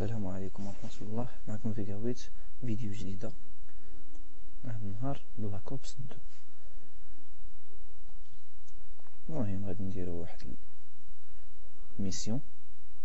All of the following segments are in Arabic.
السلام عليكم ورحمة الله. معكم في قهويت فيديو جديدة هذا النهار Black Ops deux المهم غادي نديرو واحد ال mission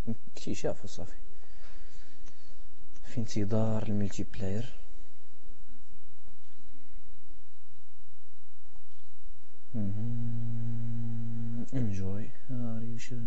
اكتشاف وصافي في انتظار ال multiplayer enjoy. Are you sure?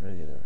Regular.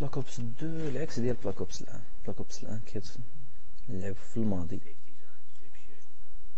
Black Ops 2 العكس ديال Black Ops الان Black Ops الان كيتلعب في الماضي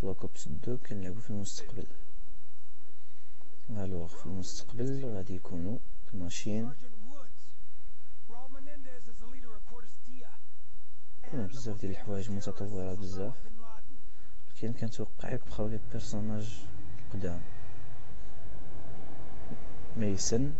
Black Ops 2 كنلعبو في المستقبل الوغ في المستقبل غادي يكونوا ال machines كاين بزاف ديال الحوايج متطوره بزاف ولكن كنتوقع يبقاو لي personnages قدام ميسن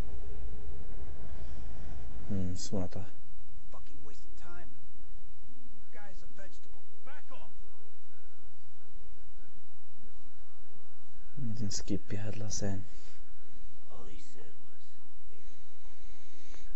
Hmm, smarter. Fucking waste of time. The guy's a vegetable. Back off. Didn't skip behind the Den Skippy hadla sen.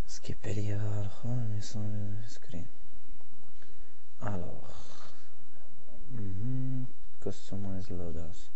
Skippy var skärm som screen. Alors. Mm -hmm. Customize loaders.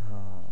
Ah.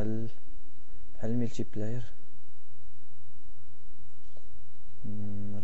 بحال بحال ال multiplayer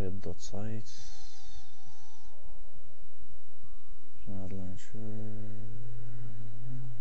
red dot sight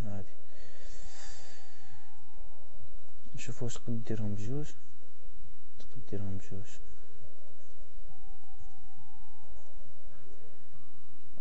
هادي نشوف واش تقد ديرهم بجوج. تقد ديرهم بجوج.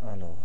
الوغ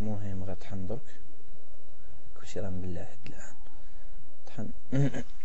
مهم غطحن درك كلشي راه مبلع حد الان طحن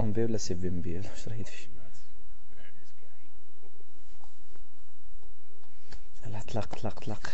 ولا سيفيمبي ولا واش راهي تمشي Nuts? Not this guy. لا اطلق اطلق. اطلق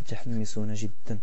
متحمسون جدا.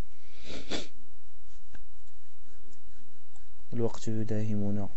الوقت يداهمنا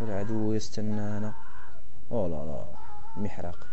والعدو يستنانا. أو لا لا محرق.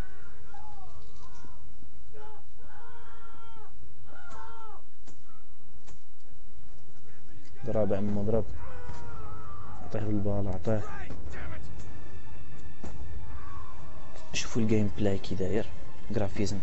ضرب عم مضرب. عطيه بالبال عطيه شوفوا ال gameplay كي داير. graphisme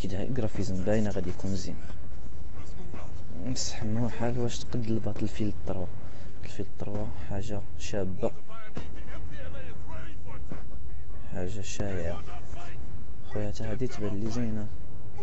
كي داير graphisme باينة غادي يكون زين. بصح ما حال واش تقد ال Battlefield 3 ال field 3 حاجة شابة. حاجة شايعة. خويا تا هادي تبان لي زينة.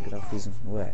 جرافيزم واعر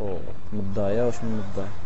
أو مضايا واش من مضايا؟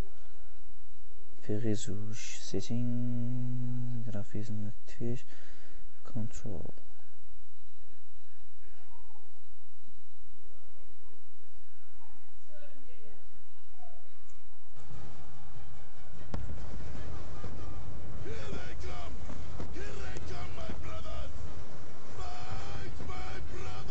في غير زوج سيتينغ جرافيزم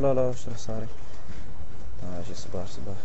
لا لا راه صاري آه جي صباح صباح.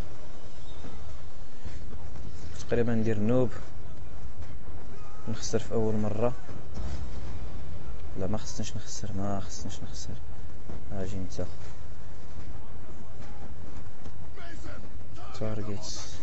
تقريبا ندير noob. نخسر في أول مرة. لا ما خصنيش نخسر ما خصنيش نخسر. أجي انت. target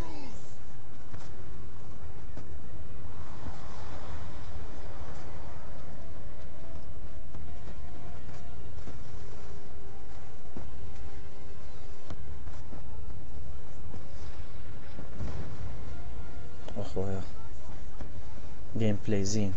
جيم بلاي زين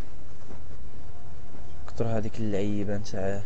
كتر هذيك اللعيبة نتاع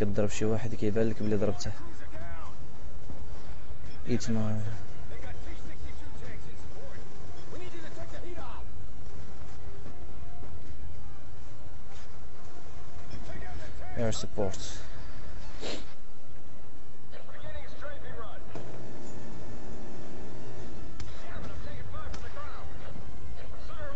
كضرب شي واحد كيبان لك بلي ضربته. ايتما They got T-62 tanks in support.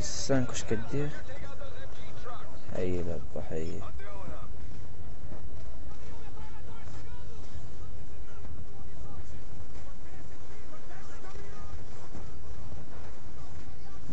السانك واش كدير. حي لابا them.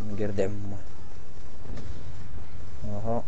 نقرد عمه أها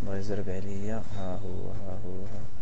بغا يزرب عليا ها هو ها هو ها MG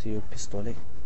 see your pistole eh?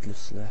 بدلو السلاح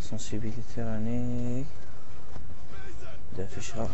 سنسيبيليتي راني دافشها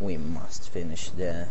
We must finish the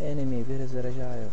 enemy where is Rajayo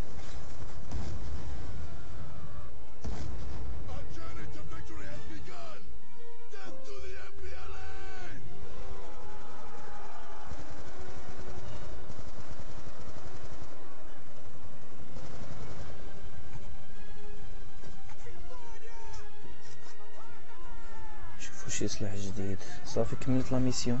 شي سلاح جديد. صافي كملت la mission.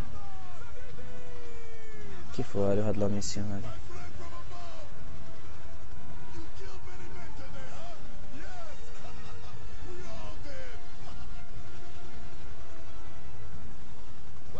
كيف والو هاد la mission هادي!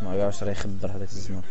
ما عرفش راه يخبر هذاك الزمان.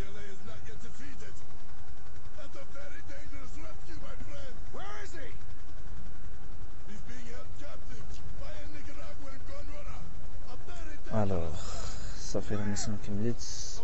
صافي two miles north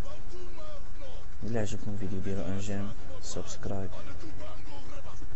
الا عجبكم الفيديو ديروا un j'aime subscribe!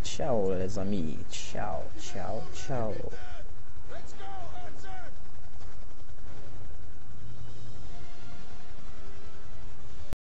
ciao les amis ciao ciao ciao